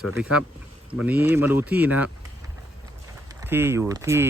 สวัสดีครับ วันนี้มาดูที่นะครับ ที่อยู่ที่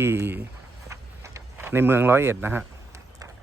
ในเมืองร้อยเอ็ดนะฮะ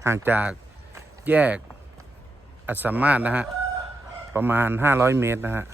ห่างจากแยกอัสมมาศนะฮะประมาณ 500 เมตรนะฮะ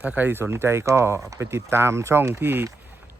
ถ้าใครสนใจก็ไปติดตามช่องที่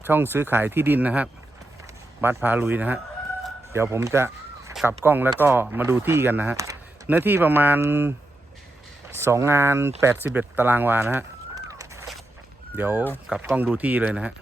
ช่องซื้อขายที่ดินนะครับบัตรพาลุยนะฮะเดี๋ยวผมจะกลับกล้องแล้วก็มาดูที่กันนะฮะเนื้อที่ประมาณ สองงาน 81 ตารางวานะฮะ เดี๋ยวกลับกล้องดูที่เลยนะฮะ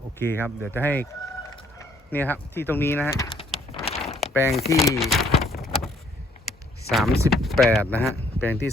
โอเคครับ เดี๋ยวจะให้ เนี่ยครับ ที่ตรงนี้นะฮะ แปลงที่ 38 นะฮะ แปลงที่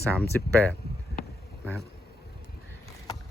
38 นะครับ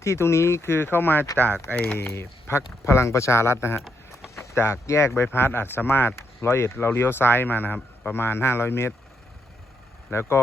ที่ตรงนี้คือเข้ามาจากไอ้พักพลังประชารัฐนะฮะ จากแยกใบพัดอัดสามารถร้อยเอ็ดเราเลี้ยวซ้ายมานะครับ ประมาณ 500 เมตร แล้วก็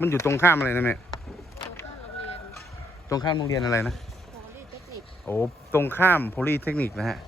มันอยู่ตรงข้ามอะไรนะแม่แล้วก็โรงเรียนตรงข้ามโรงเรียนอะไรนะโพลีเทคนิคโอ้ตรงข้ามโพลีเทคนิคนะฮะ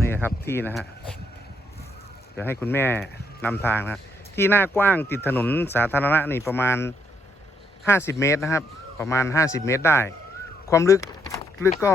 นี่นะครับที่นะฮะเดี๋ยวให้คุณแม่นำทางนะที่หน้ากว้างติดถนนสาธารณะนี่ประมาณ 50 เมตรนะครับ ประมาณ 50 เมตรได้ ความลึกลึกก็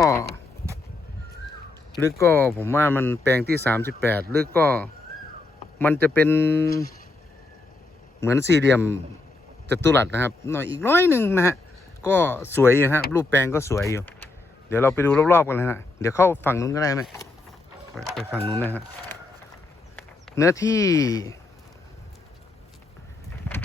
ลึกก็ผมว่ามันแปลงที่ 38 ลึกก็มันจะเป็น เหมือนสี่เหลี่ยมจัตุรัสนะครับ หน่อยอีกน้อยหนึ่งนะฮะก็สวยอยู่ฮะรูปแปลงก็สวยอยู่ เดี๋ยวเราไปดูรอบๆกันเลยนะเดี๋ยวเข้าฝั่งนู้นก็ได้ไหมไปไปฝั่งนู้นนะฮะเนื้อที่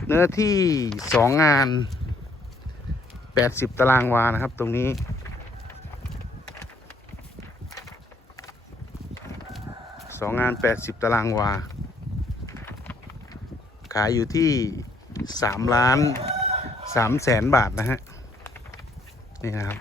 เนื้อที่สองงานแปดสิบตารางวานะครับ ตรงนี้สองงานแปดสิบตารางวาายอยู่ที่สามล้านสามแสนบาทนะฮะ นี่นะครับ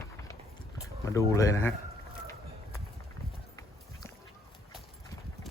มาดูเลยนะฮะ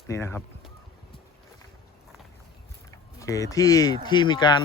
นี่นะครับโอเคที่ที่มีการ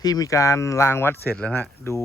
ที่มีการรางวัดเสร็จแล้วนะฮะ ดู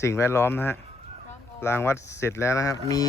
สิ่งแวดล้อมนะฮะรางวัดเสร็จแล้วนะครับ มี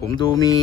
ผมดูมี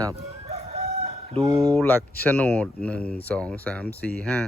ครับ ดูหลักโฉนดหนึ่งสองสามสี่ห้า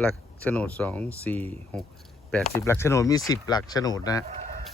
หลักโฉนดสองสี่หกแปดสิบหลักโฉนดมีสิบหลักโฉนดนะฮะ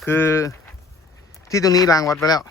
คือที่ตรงนี้รางวัดไปแล้ว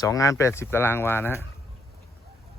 สองงานแปดสิบตารางวานะฮะ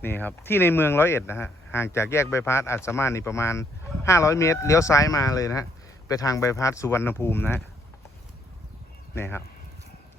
นี่ครับที่ในเมืองร้อยเอ็ดนะฮะห่างจากแยกใบายพัดอัดสามารถนี่ประมาณห้าร้อยเมตรเลี้ยวซ้ายมาเลยนะฮะไปทางใบายพัดสุวรรณภูมินะฮะนี่ครับ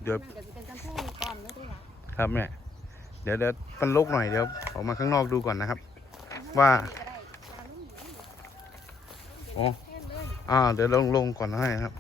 เดี๋ยวนั่นก็จะเป็นการพูดก่อนแล้วด้วยล่ะครับแม่เดี๋ยวเดี๋ยวมันลกหน่อยเดี๋ยวออกมาข้างนอกดูก่อนนะครับ ว่าอ๋อเห็นเลยอ่า เดี๋ยวลงลงก่อนให้นะครับ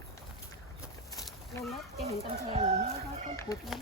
ลงแล้วจะเห็นกำแพงอยู่ให้เขาคนขุดเลย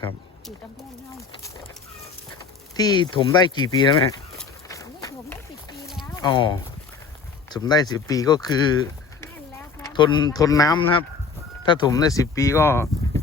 ครับถึงกำแพงเท่าที่ถมได้กี่ปีแล้วแม่โอ้ยผมได้สิบปีแล้วอ๋อถมได้สิบปีก็คือแน่นแล้วพร้อมทนทนน้ำนะครับ ถ้าถมได้สิบปีก็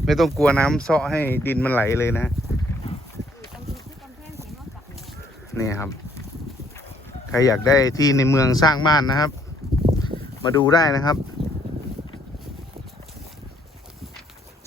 ไม่ต้องกลัวน้ำเซาะให้ดินมันไหลเลยนะ อยู่ตรงที่กำแพงเห็นว่ากับเนี่ยนี่ครับ ใครอยากได้ที่ในเมืองสร้างบ้านนะครับ มาดูได้นะครับ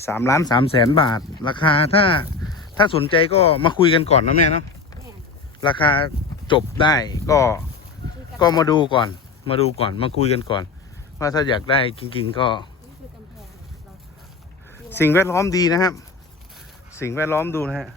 สามล้านสามแสนบาท ราคาถ้าถ้าสนใจก็มาคุยกันก่อนนะแม่เนาะเนี่ยราคาจบได้ก็คือกำแพงก็มาดูก่อน มาดูก่อนมาคุยกันก่อน ว่าถ้าอยากได้จริงๆก็นี่คือกำแพงเราสิ่งแวดล้อมดีนะครับ สิ่งแวดล้อมดูนะฮะ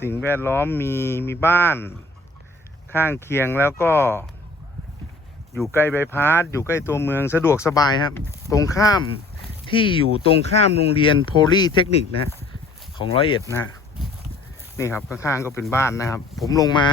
สิ่งแวดล้อมมีมีบ้านข้างเคียงแล้วก็อยู่ใกล้ใบายพาสอยู่ใกล้ตัวเมืองสะดวกสบายครับ ตรงข้ามที่อยู่ตรงข้ามโรงเรียนโพลีเทคนิคนะฮะของร้อยเอ็ดนะฮะนี่ครับข้างๆก็เป็นบ้านนะครับ ผมลงมา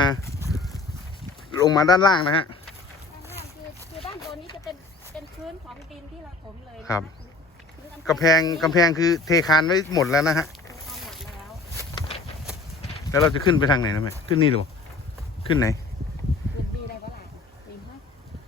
ลงมาด้านล่างนะฮะด้านล่างคือคือด้านบนนี้จะเป็นเป็นพื้นของดินที่เราถมเลยนะะครับพื้นกำแพงกำแพงคือเทคานไว้หมดแล้วนะฮะทำหมด แล้วแล้วเราจะขึ้นไปทางไหนนะแม่ขึ้นนี่หรือเปล่าขึ้นไหนขึ้นดีอะไรบ้างล่ะดีมาก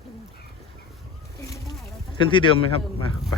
ขึ้นขึ้นไม่ได้เราต้องขึ้นที่เดิมไหมครับมาไป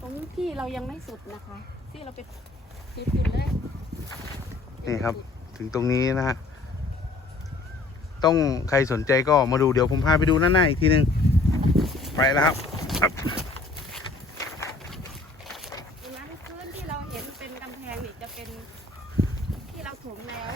ตรงที่เรายังไม่สุดนะคะ ที่เราไปติดติดเลยนี่ครับ ถึงตรงนี้นะฮะต้องใครสนใจก็มาดูเดี๋ยวผมพาไปดูหน้าๆอีกทีหนึงไปแล้วครับ ตรงนั้นพื้นที่เราเห็นเป็นกำแพงนี่จะเป็นที่เราถมแล้ว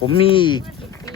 ผมมีอีกเมื่อสิบปี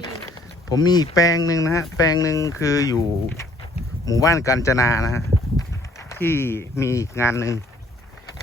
ผมมีอีกแปลงหนึ่งนะฮะ แปลงหนึ่งคืออยู่หมู่บ้านกัญจนานะฮะ ที่มีอีกงานหนึ่ง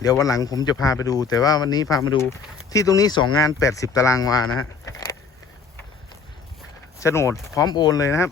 เดี๋ยววันหลังผมจะพาไปดู แต่ว่าวันนี้พามาดูที่ตรงนี้สองงานแปดสิบตารางวานะฮะโฉนดพร้อมโอนเลยนะครับ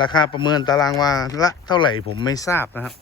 ราคาประเมินตารางวาละเท่าไหร่ผมไม่ทราบนะครับ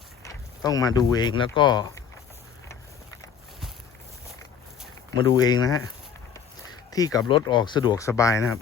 ต้องมาดูเองแล้วก็ มาดูเองนะฮะ ที่กับรถออกสะดวกสบายนะครับ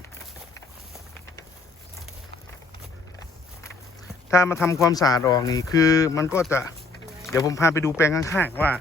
ถ้ามาทำความสะอาดออกนี่คือมันก็จะ เดี๋ยวผมพาไปดูแปลงข้างๆว่า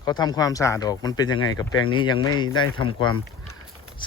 เขาทำความสะอาดออกมันเป็นยังไงกับแปลงนี้ยังไม่ได้ทำความ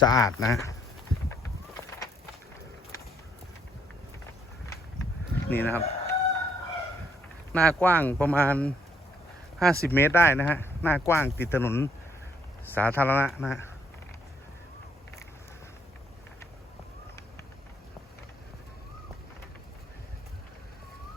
สะอาดนะ นี่นะครับ หน้ากว้างประมาณ 50 เมตรได้นะฮะ หน้ากว้างติดถนน สาธารณะนะฮะ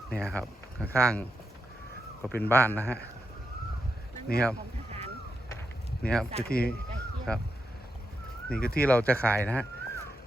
เนี่ยครับ ข้างๆก็เป็นบ้านนะฮะ นี่ครับของทหารนี่ครับคือที่ใกล้เคียงครับ นี่คือที่เราจะขายนะฮะ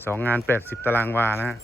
สองงานแปดสิบตารางวานะฮะ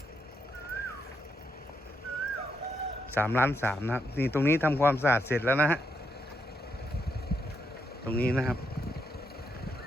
สามล้านสามนะครับ นี่ตรงนี้ทำความสะอาดเสร็จแล้วนะฮะ ตรงนี้นะครับ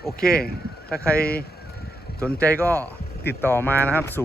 โอเค ถ้าใครสนใจก็ติดต่อมานะครับ 0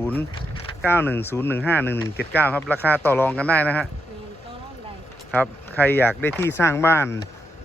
9 1 0 1 5 1 1 7 9 ครับ ราคาต่อรองกันได้นะฮะแมนก็ร่องใดครับ ใครอยากได้ที่สร้างบ้าน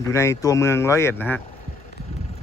อยู่ในตัวเมืองร้อยเอ็ดนะฮะ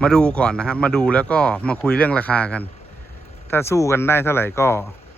มาดูก่อนนะครับ มาดูแล้วก็มาคุยเรื่องราคากัน ถ้าสู้กันได้เท่าไหร่ก็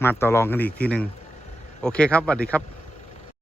มาต่อรองกันอีกทีหนึ่งโอเคครับสวัสดีครับ